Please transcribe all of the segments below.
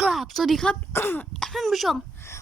กราบสวัสดีครับท่านผู้ชม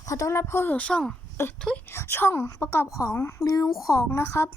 ขอต้อนรับเข้าสู่ช่อง เออทุยช่องประกอบของรีวิวของนะครับ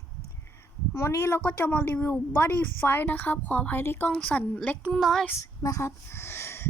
วันนี้เราก็จะมารีวิว Body Fight นะครับ ขออภัยที่กล้องสั่นเล็กน้อยนะครับ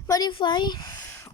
Body Fight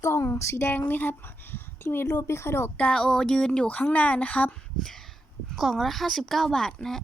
กล่องสีแดงนี่ครับ ที่มีรูปพิคาโดกาโอยืนอยู่ข้างหน้านะครับ กล่องละ59บาทนะฮะ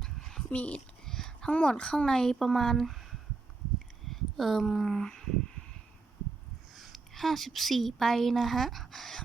มีทั้งหมดข้างในประมาณ เอ่ม ห้าสิบสี่ใบนะฮะ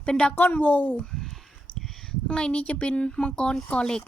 เป็นดากอนโวข้างในนี้จะเป็นมังกรกอเหล็ก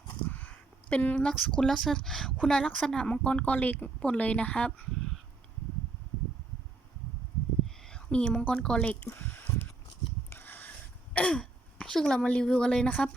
เป็นลักษคุณลักษณะคุณลักษณะมังกรกอเหล็กหมดเลยนะครับ นี่มังกรกอเหล็ก ซึ่งเรามารีวิวกันเลยนะครับ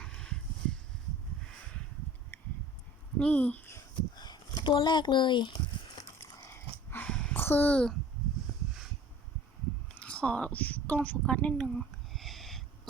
นี่ ตัวแรกเลย คือ อกล้องโฟกัสนิดนึง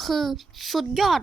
คือสุดยอด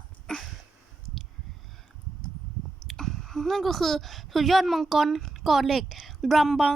นั่นก็คือสุดยอดมังกรกอเหล็กดรัมบัง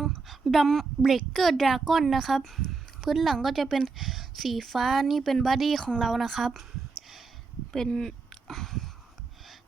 ดรัมเบรกเกอร์ดราก้อนนะครับ พื้นหลังก็จะเป็นสีฟ้านี่เป็นบอดี้ของเรานะครับ เป็น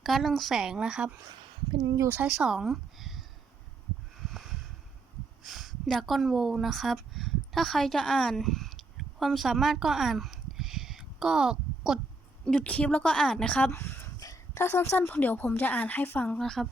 การดเรืองแสงนะครับ เป็นอยู่ไซส์สองดากอนโวนะครับ ถ้าใครจะอ่าน ความสามารถก็อ่าน ก็กดหยุดคลิปแล้วก็อ่านนะครับ ถ้าสั้นๆเดี๋ยวผมจะอ่านให้ฟังนะครับ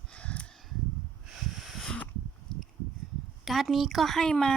การ์ดนี้ก็ให้มา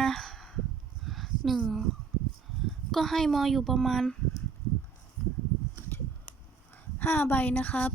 หนึ่งก็ให้มาอยู่ประมาณห้าใบนะครับ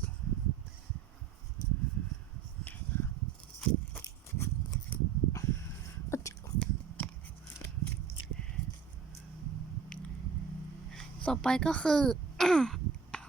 ต่อไปก็คือ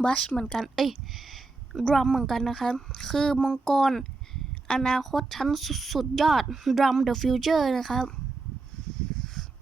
บัสเหมือนกัน เอ้ยดรัมเหมือนกันนะครับคือมังกร อนาคตชั้นสุดสุดยอดดรัมเดอะฟิวเจอร์นะครับ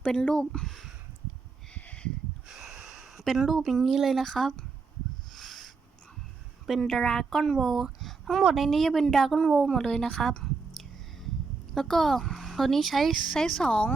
เป็นรูป เป็นรูปอย่างนี้เลยนะครับ เป็นดราก้อนโวทั้งหมดในนี้จะเป็นดราก้อนโวหมดเลยนะครับ แล้วก็ตัวนี้ใช้ไซส์สอง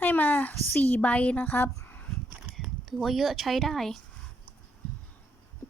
ให้มาสี่ใบนะครับ ถือว่าเยอะใช้ได้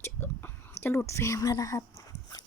จะจะหลุดเฟรมแล้วนะครับ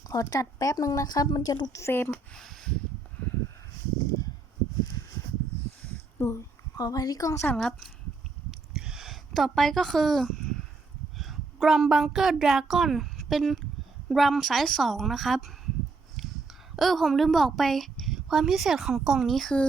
ขอจัดแป๊บนึงนะครับ มันจะหลุดเฟรมดูขอไปที่กล้องสั่งครับ ต่อไปก็คือรัมบังเกอร์ดราก้อนเป็นรัมสายสองนะครับ เออผมลืมบอกไป ความพิเศษของกล่องนี้คือ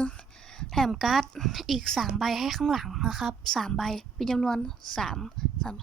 แถมการ์ดอีกสามใบให้ข้างหลังนะครับสามใบเป็นจำนวนสามสาม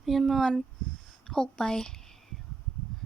เป็นจำนวนหกใบ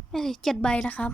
ไม่ใช่เจ็ดใบนะครับ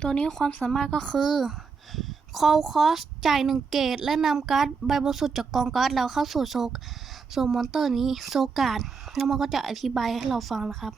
ตัวนี้ความสามารถก็คือ call cost จ่ายหนึ่งเกต และนำการ์ดใบบริสุทธิ์จากกองการ์ดเราเข้าสู่โซโซมอนเตอร์นี้โซการ์ดแล้วมันก็จะอธิบายให้เราฟังนะครับ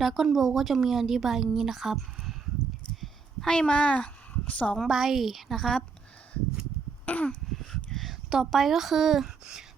ดากอนโบก็จะมีอธิบายอย่างนี้นะครับ ให้มาสองใบนะครับ ต่อไปก็คือ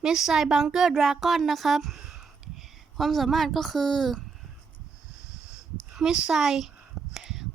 มิสไซบังเกอร์ดราก้อนนะครับ ความสามารถก็คือมิสไซ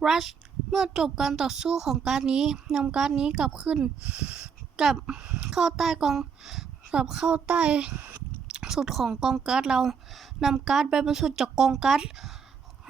รัชเมื่อจบการต่อสู้ของการนี้นำการนี้กลับขึ้นกับเข้าใต้กองกลับเข้าใต้สุดของกองการ์ดเรานำการ์ดไปบรรสุดจากกองการ์ด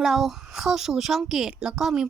เราเข้าสู่ช่องเกต แล้วก็มี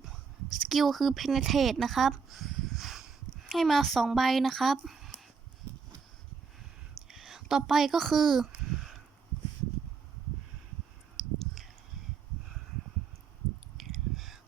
สกิลคือ penetrate นะครับ ให้มาสองใบนะครับ ต่อไปก็คือ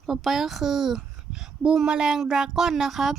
ต่อไปก็คือ บูมแมลงดราก้อนนะครับ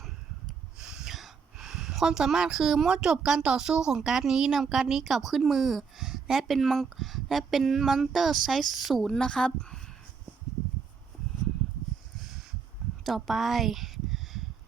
ความสามารถคือเมื่อจบการต่อสู้ของการ์ดนี้นำการ์ดนี้กลับขึ้นมือ และเป็นมังและเป็นมอนเตอร์ไซส์ศูนย์นะครับ ต่อไป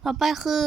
ต่อไปคือ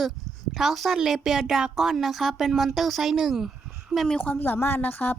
เท้าสั้นเลเปียดราก้อนนะครับเป็นมอนเตอร์ไซส์หนึ่ง ไม่มีความสามารถนะครับ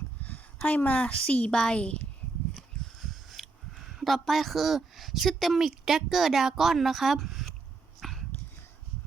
ให้มาสี่ใบ ต่อไปคือ Systemic Dagger Dragon นะครับ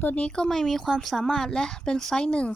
ตัวนี้ก็ไม่มีความสามารถและเป็นไซส์หนึ่ง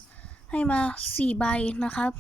ให้มาสี่ใบนะครับ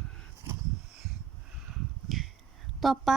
ต่อไป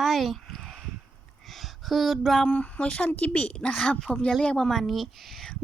คือ Drum Motion Jibi นะครับ ผมจะเรียกประมาณนี้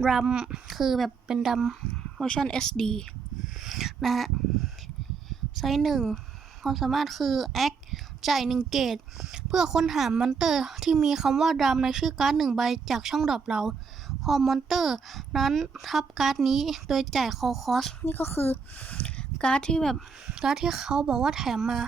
Drum คือแบบเป็น Drum Motion SD นะฮะ ไซส์หนึ่งความสามารถคือ Act จ่ายหนึ่งเกตเพื่อค้นหามอนเตอร์ที่มีคำว่าดรัมในชื่อการ์ดหนึ่งใบจากช่องดรอปเราพอมอนเตอร์นั้นทับการ์ดนี้โดยจ่ายคอคอส นี่ก็คือ การ์ดที่แบบการ์ดที่เขาบอกว่าแถมมา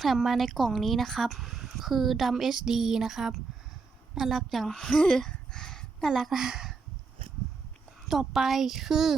แถมมาในกล่องนี้นะครับ คือดัม SD นะครับ น่ารักจัง น่ารักนะ ต่อไปคือ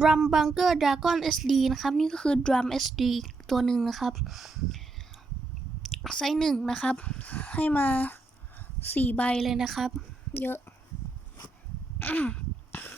Drum Bunker Dragon SD นะครับ นี่ก็คือ Drum SD ตัวหนึ่งนะครับ ไซส์หนึ่งนะครับ ให้มาสี่ใบเลยนะครับ เยอะ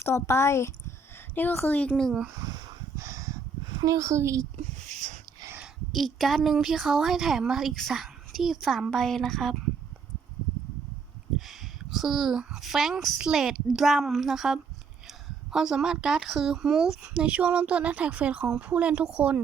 ต่อไป นี่ก็คืออีกหนึ่ง นี่ก็คืออีก อีกการ์ดหนึ่งที่เขาให้แถมมาอีกสามที่สามใบนะครับ คือ Frank Slade Drum นะครับ ความสามารถการ์ดคือ move ในช่วงเริ่มต้น attack phase ของผู้เล่นทุกคน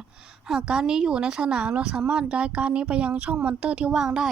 หากการ์ดนี้อยู่ในสนามเราสามารถย้ายการ์ดนี้ไปยังช่องมอนเตอร์ที่ว่างได้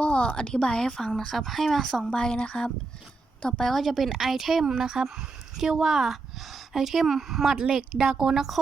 ก็อธิบายให้ฟังนะครับ ให้มาสองใบนะครับ ต่อไปก็จะเป็นไอเทมนะครับชื่อว่าไอเทมหมัดเหล็กดาโกนาโค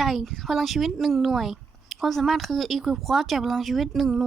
จ่ายพลังชีวิตหนึ่งหน่วย ความสามารถคือ Equip Cost จ่ายพลังชีวิตหนึ่งห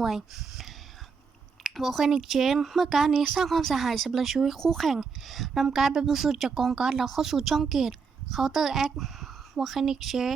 น่วย Volcanic Chain เมื่อการนี้สร้างความเสียหายสำหรับชีวิตคู่แข่งนำการไปบริสุทธิ์จากกองการแล้วเข้าสู่ช่องเกต Counter Act Volcanic Chain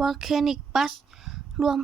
Volcanic Bus รวม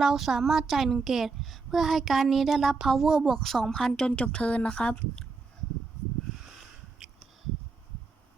เราสามารถจ่ายหนึ่งเกต เพื่อให้การนี้ได้รับ power บวก 2,000 จนจบเทินนะครับ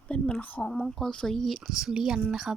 เป็นเหมือนของมังกรสุริสุริยันนะครับ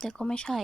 แต่ก็ไม่ใช่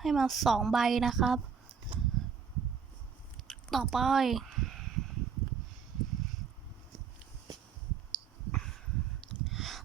ให้มาสองใบนะครับ ต่อไป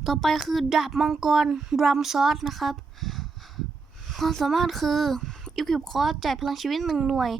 ต่อไปคือดาบมังกรดรัมซอสนะครับ ความสามารถคืออิคิปคอสจ่ายพลังชีวิตหนึ่งหน่วย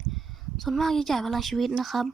ส่วนมากจะจ่ายพลังชีวิตนะครับ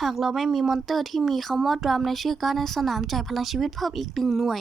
หากเราไม่มีมอนเตอร์ที่มีคำว่าดรัมในชื่อการในสนามจ่ายพลังชีวิตเพิ่มอีกหนึ่งหน่วย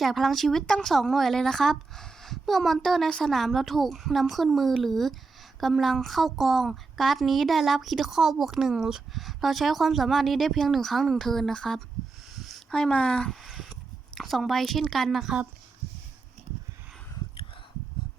จ่ายพลังชีวิตตั้งสองหน่วยเลยนะครับ มื่อมอนเตอร์ในสนามเราถูกนำขึ้นมือหรือกำลังเข้ากอง การ์ดนี้ได้รับคิดข้อบวกหนึ่งเราใช้ความสามารถนี้ได้เพียงหนึ่งครั้งหนึ่งเทินนะครับ ให้มาสองใบเช่นกันนะครับ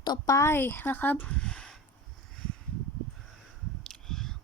ต่อไปนะครับ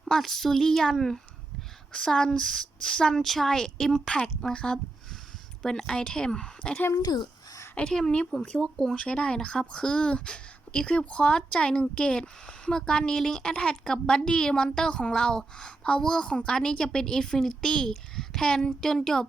มัตสุริยันซันซันชัยอิมแพคนะครับ เป็นไอเทม ไอเทมนี้ถือ ไอเทมนี้ผมคิดว่าโกงใช้ได้นะครับ คือ Equip Cost จ่ายหนึ่งเกต เมื่อการนี้ลิง k ์ Attack กับบัดดี้มอนเตอร์ของเรา Power ของการนี้จะเป็น Infinity แทนจนจบ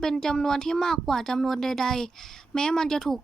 เป็นจำนวนที่มากกว่าจำนวนใด ๆ แม้มันจะถูก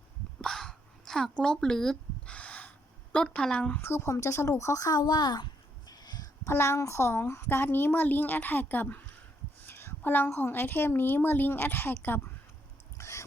หักลบหรือลดพลัง คือผมจะสรุปคร่าวๆว่า พลังของการนี้เมื่อลิง k ์ Attack กับ พลังของไอเทมนี้เมื่อลิง k ์ Attack กับ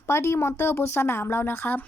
บัดดี้มอนเตอร์บนสนามเรานะครับ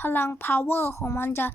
พลัง power ของมันจะ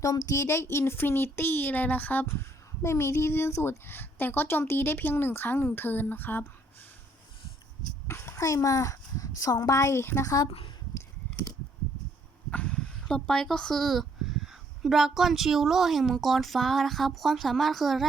โจมตีได้ infinity เลยนะครับ ไม่มีที่สิ้นสุด แต่ก็โจมตีได้เพียงหนึ่งครั้งหนึ่งเทินนะครับ ให้มาสองใบนะครับ ต่อไปก็คือ Dragon Shield โลแห่งมังกรฟ้านะครับ ความสามารถคืออะไร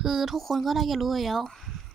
คือทุกคนก็น่าจะรู้แล้ว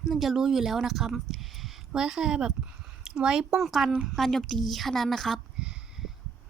น่าจะรู้อยู่แล้วนะครับ ไว้แค่แบบไว้ป้องกันการโจมตีแค่นั้นนะครับ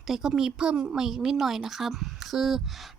แต่ก็มีเพิ่มมาอีกนิดหน่อยนะครับ คือ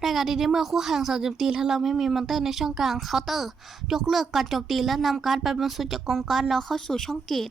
รายการดีได้เมื่อคู่แข่งสั่งโจมตีแล้วเราไม่มีมอนเตอร์ในช่องกลางเคาน์เตอร์ ยกเลิกการโจมตีและนำการไปบรรจุจากกองการดแล้วเข้าสู่ช่องเกต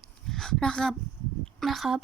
นะครับนะครับ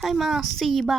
ให้มาสี่ใบ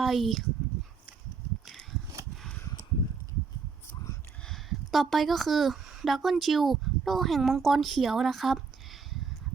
ต่อไปก็คือด a กอนจิวโลกแห่งมังกรเขียวนะครับ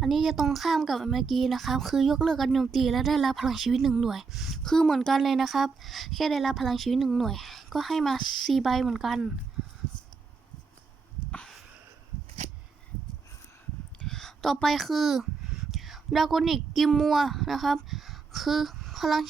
อันนี้จะตรงข้ามกับเมื่อกี้นะครับ คือยกเลิกการโจมตีและได้รับพลังชีวิตหนึ่งหน่วย คือเหมือนกันเลยนะครับ แค่ได้รับพลังชีวิตหนึ่งหน่วย ก็ให้มาสี่ใบเหมือนกัน ต่อไปคือดราโกนิกกิมมัวนะครับ คือพลัง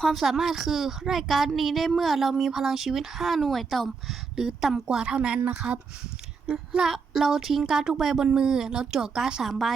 ความสามารถคือรายการนี้ได้เมื่อเรามีพลังชีวิต 5 หน่วยต่ำหรือต่ำกว่าเท่านั้นนะครับ ละเราทิ้งการ์ดทุกใบบนมือ เราจั่วการ์ดสามใบ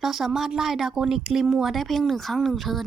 เราสามารถไล่ดาโกนิกลิมัวได้เพียงหนึ่งครั้งหนึ่งเทิร์น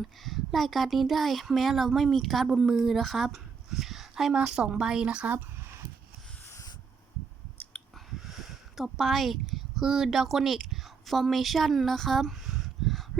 ไล่การ์ดนี้ได้แม้เราไม่มีการ์ดบนมือนะครับ ให้มาสองใบนะครับ ต่อไปคือดาโกนิกฟอร์เมชันนะครับ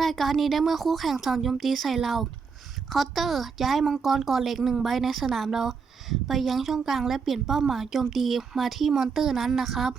รายการนี้ได้เมื่อคู่แข่งสั่งโจมตีใส่เรา เคาน์เตอร์จะให้มังกรก่อเหล็กหนึ่งใบในสนามเรา ไปยังช่องกลางและเปลี่ยนเป้าหมายโจมตีมาที่มอนเตอร์นั้นนะครับ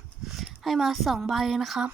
ให้มาสองใบนะครับ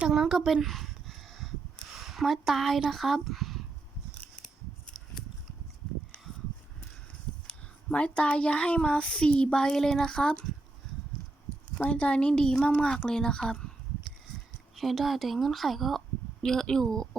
จากนั้นก็เป็นไม้ตายนะครับ ไม้ตายจะให้มาสี่ใบเลยนะครับ ไม้ตายนี่ดีมากๆเลยนะครับ ใช้ได้แต่เงื่อนไขก็ เยอะอยู่โอ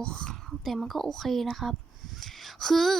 แต่มันก็โอเคนะครับ คือ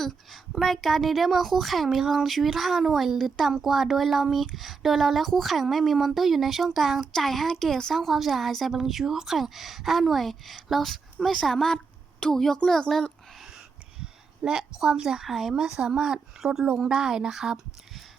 รายการนี้ได้เมื่อคู่แข่งมีพลังชีวิต 5 หน่วย หรือต่ำกว่าโดยเรามี โดยเราและคู่แข่งไม่มีมอนเตอร์อยู่ในช่องกลาง จ่าย 5 เกตสร้างความเสียหายใส่พลังชีวิตคู่แข่ง 5 หน่วย เราไม่สามารถถูกยกเลิกและและความเสียหายไม่สามารถลดลงได้นะครับ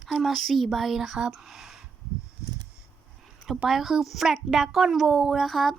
ให้มา 4 ใบนะครับ ต่อไปก็คือแฟลกดากอนโวนะครับ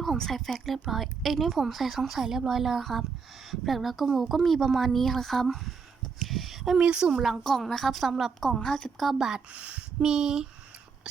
นี่ผมใส่แฟกเรียบร้อย เอ้ยนี่ผมใส่สองใส่เรียบร้อยแล้วนะครับแฟลกดากอนโวก็มีประมาณนี้ครับไม่มีสุ่มหลังกล่องนะครับสำหรับกล่อง 59 บาท มี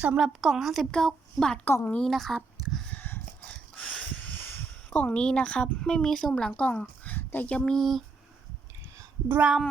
สำหรับกล่อง 59 บาทกล่องนี้นะครับ กล่องนี้นะครับ ไม่มีสุ่มหลังกล่อง แต่จะมีดรัม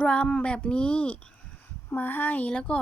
ดรัมแบบนี้มาให้แล้วก็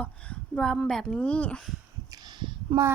ดรัมแบบนี้ มา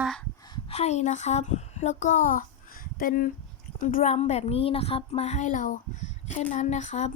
ให้นะครับ แล้วก็เป็นดรัมแบบนี้นะครับ มาให้เราแค่นั้นนะครับ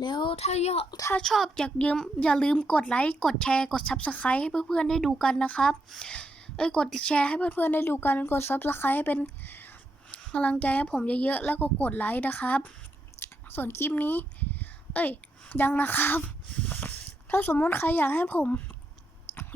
แล้วถ้ายอถ้าชอบอยากยืมอย่าลืมกดไลค์กดแชร์กด Subscribe ให้เพื่อนๆได้ดูกันนะครับเอ้ยกดแชร์ให้เพื่อนๆได้ดูกันกด Subscribe ให้เป็นกำลังใจให้ผมเยอะๆแล้วก็กดไลค์นะครับ ส่วนคลิปนี้ เอ้ยยังนะครับ ถ้าสมมติใครอยากให้ผม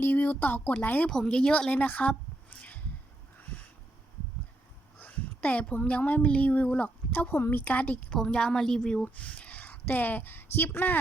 รีวิวต่อกดไลค์ให้ผมเยอะๆเลยนะครับ แต่ผมยังไม่มีรีวิวหรอก ถ้าผมมีการ์ดอีกผมจะเอามารีวิว แต่คลิปหน้า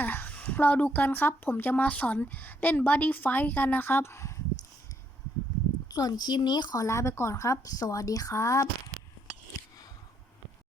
เราดูกันครับ ผมจะมาสอนเล่นบ o ดี้ไฟกันนะครับ ส่วนคลิปนี้ขอลาไปก่อนครับ สวัสดีครับ